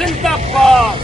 ਜ਼ਿੰਦਾਬਾਦ।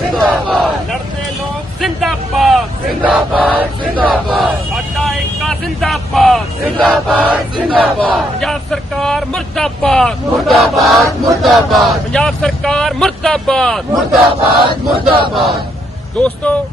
ਜ਼ਿੰਦਾਬਾਦ ਲੜਦੇ ਲੋਕ ਜ਼ਿੰਦਾਬਾਦ। ਜ਼ਿੰਦਾਬਾਦ ਜ਼ਿੰਦਾਬਾਦ। ਸਾਡਾ ਏਕਾ ਜ਼ਿੰਦਾਬਾਦ। ਜ਼ਿੰਦਾਬਾਦ ਜ਼ਿੰਦਾਬਾਦ। ਪੰਜਾਬ ਸਰਕਾਰ ਮੁਰਦਾਬਾਦ। ਮੁਰਦਾਬਾਦ ਮੁਰਦਾਬਾਦ। ਪੰਜਾਬ ਸਰਕਾਰ ਮੁਰਦਾਬਾਦ। ਮੁਰਦਾਬਾਦ ਮੁਰਦਾਬਾਦ। ਦੋਸਤੋ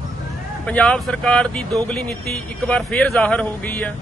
ਪੰਜਾਬ ਸਰਕਾਰ ਦੀ ਦੋਗਲੀ ਨੀਤੀ ਇੱਕ ਵਾਰ ਫੇਰ ਜ਼ਾਹਰ ਹੋ ਗਈ ਹੈ।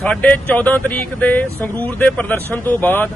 ਸਾਡੇ 14 ਤਰੀਕ ਦੇ ਸੰਗਰੂਰ ਦੇ ਪ੍ਰਦਰਸ਼ਨ ਤੋਂ ਬਾਅਦ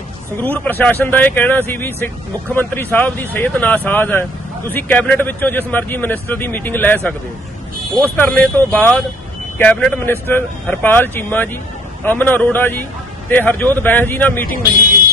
ਸੰਗਰੂਰ ਪ੍ਰਸ਼ਾਸਨ ਦਾ ਇਹ ਕਹਿਣਾ ਸੀ ਵੀ ਸਿ- ਮੁੱਖ ਮੰਤਰੀ ਸਾਹਿਬ ਦੀ ਸਿਹਤ ਨਾਸਾਜ਼ ਹੈ। ਤੁਸੀਂ ਕੈਬਨਿਟ ਵਿੱਚੋਂ ਜਿਸ ਮਰਜ਼ੀ ਮਿਨਿਸਟਰ ਦੀ ਮੀਟਿੰਗ ਲੈ ਸਕਦੇ ਹੋ। ਉਸ ਧਰਨੇ ਤੋਂ ਬਾਅਦ ਕੈਬਨਿਟ ਮਿਨਿਸਟਰ ਹਰਪਾਲ ਚੀਮਾ ਜੀ, ਅਮਨ ਅਰੋੜਾ ਜੀ ਤੇ ਹਰਜੋਤ ਬੈਂਸ ਜੀ ਨਾਲ ਮੀਟਿੰਗ ਮੰਗੀ ਗਈ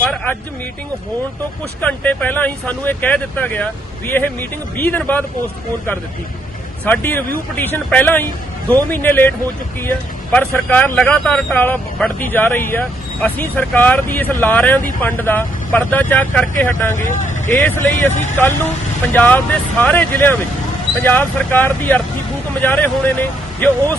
ਪਰ ਅੱਜ ਮੀਟਿੰਗ ਹੋਣ ਤੋਂ ਕੁਝ ਘੰਟੇ ਪਹਿਲਾਂ ਹੀ ਸਾਨੂੰ ਇਹ ਕਹਿ ਦਿੱਤਾ ਗਿਆ ਵੀ ਇਹ ਮੀਟਿੰਗ 20 ਦਿਨ ਬਾਅਦ ਪੋਸਟਪੋਨ ਕਰ ਦਿੱਤੀ ਗਈ। ਸਾਡੀ ਰਿਵਿਊ ਪਟੀਸ਼ਨ ਪਹਿਲਾਂ ਹੀ 2 ਮਹੀਨੇ ਲੇਟ ਹੋ ਚੁੱਕੀ ਹੈ। ਪਰ ਸਰਕਾਰ ਲਗਾਤਾਰ ਟਾਲਾ ਵੱਢਦੀ ਜਾ ਰਹੀ ਹੈ। ਅਸੀਂ ਸਰਕਾਰ ਦੀ ਇਸ ਲਾਰਿਆਂ ਦੀ ਪੰਡ ਦਾ ਪਰਦਾ ਚਾਕ ਕਰਕੇ ਹਟਾਂਗੇ। ਇਸ ਲਈ ਅਸੀਂ ਕੱਲ ਨੂੰ ਪੰਜਾਬ ਦੇ ਸਾਰੇ ਜ਼ਿਲ੍ਹਿਆਂ ਵਿੱਚ ਪੰਜਾਬ ਸਰਕਾਰ ਦੀ ਅਰਥੀ ਫੂਕ ਮਜਾਰੇ ਹੋਣੇ ਨੇ। ਜੇ ਉਸ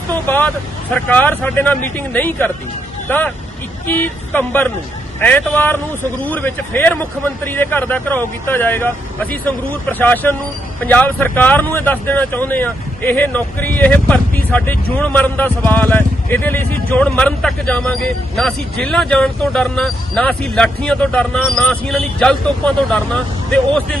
ਤੋਂ ਬਾਅਦ ਸਰਕਾਰ ਸਾਡੇ ਨਾਲ ਮੀਟਿੰਗ ਨਹੀਂ ਕਰਦੀ, ਤਾਂ 21 ਸਤੰਬਰ ਨੂੰ ਐਤਵਾਰ ਨੂੰ ਸੰਗਰੂਰ ਵਿੱਚ ਫੇਰ ਮੁੱਖ ਮੰਤਰੀ ਦੇ ਘਰ ਦਾ ਘਰਾਓ ਕੀਤਾ ਜਾਏਗਾ। ਅਸੀਂ ਸੰਗਰੂਰ ਪ੍ਰਸ਼ਾਸਨ ਨੂੰ, ਪੰਜਾਬ ਸਰਕਾਰ ਨੂੰ ਇਹ ਦੱਸ ਦੇਣਾ ਚਾਹੁੰਦੇ ਆ ਇਹ ਨੌਕਰੀ, ਇਹ ਭਰਤੀ ਸਾਡੇ ਜੂਣ ਮਰਨ ਦਾ ਸਵਾਲ ਹੈ। ਇਹਦੇ ਲਈ ਅਸੀਂ ਜੂਣ ਮਰਨ ਤੱਕ ਜਾਵਾਂਗੇ। ਨਾ ਅਸੀਂ ਜੇਲ੍ਹਾਂ ਜਾਣ ਤੋਂ ਡਰਨਾ, ਨਾ ਅਸੀਂ ਲਾਠੀਆਂ ਤੋਂ ਡਰਨਾ, ਨਾ ਅਸੀਂ ਇਹਨਾਂ ਦੀ ਜਲ ਤੋਪਾਂ ਤੋਂ ਡਰਨਾ ਤੇ ਉਸ ਦਿਨ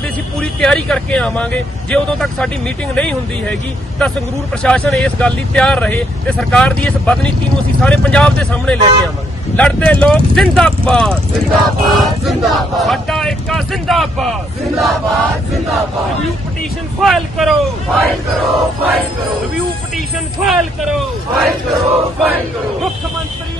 ਦੀ ਅਸੀਂ ਪੂਰੀ ਤਿਆਰੀ ਕਰਕੇ ਆਵਾਂਗੇ। ਜੇ ਉਦੋਂ ਤੱਕ ਸਾਡੀ ਮੀਟਿੰਗ ਨਹੀਂ ਹੁੰਦੀ ਹੈਗੀ, ਤਾਂ ਸੰਗਰੂਰ ਪ੍ਰਸ਼ਾਸਨ ਇਸ ਗੱਲ ਲਈ ਤਿਆਰ ਰਹੇ ਤੇ ਸਰਕਾਰ ਦੀ ਇਸ ਬਦਨੀਤੀ ਨੂੰ ਅਸੀਂ ਸਾਰੇ ਪੰਜਾਬ ਦੇ ਸਾਹਮਣੇ ਲੈ ਕੇ ਆਵਾਂਗੇ। ਲੜਦੇ ਲੋਕ ਜ਼ਿੰਦਾਬਾਦ। ਜ਼ਿੰਦਾਬਾਦ ਜ਼ਿੰਦਾਬਾਦ। ਸਾਡਾ ਏਕਾ ਜ਼ਿੰਦਾਬਾਦ। ਜ਼ਿੰਦਾਬਾਦ ਜ਼ਿੰਦਾਬਾਦ। ਰਿਵਿਊ ਪਟੀਸ਼ਨ ਫਾਈਲ ਕਰੋ। ਫਾਈਲ ਕਰੋ ਫਾਈਲ ਕਰੋ। ਰਿਵਿਊ ਪਟੀਸ਼ਨ ਫਾਈਲ ਕਰੋ। ਫਾਈਲ ਕਰੋ ਫਾਈਲ ਕਰੋ। ਮੁੱਖ ਮੰਤਰੀ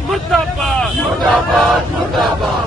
ਮੁਰਦਾਬਾਦ। ਮੁਰਦਾਬਾਦ ਮੁਰਦਾਬਾਦ।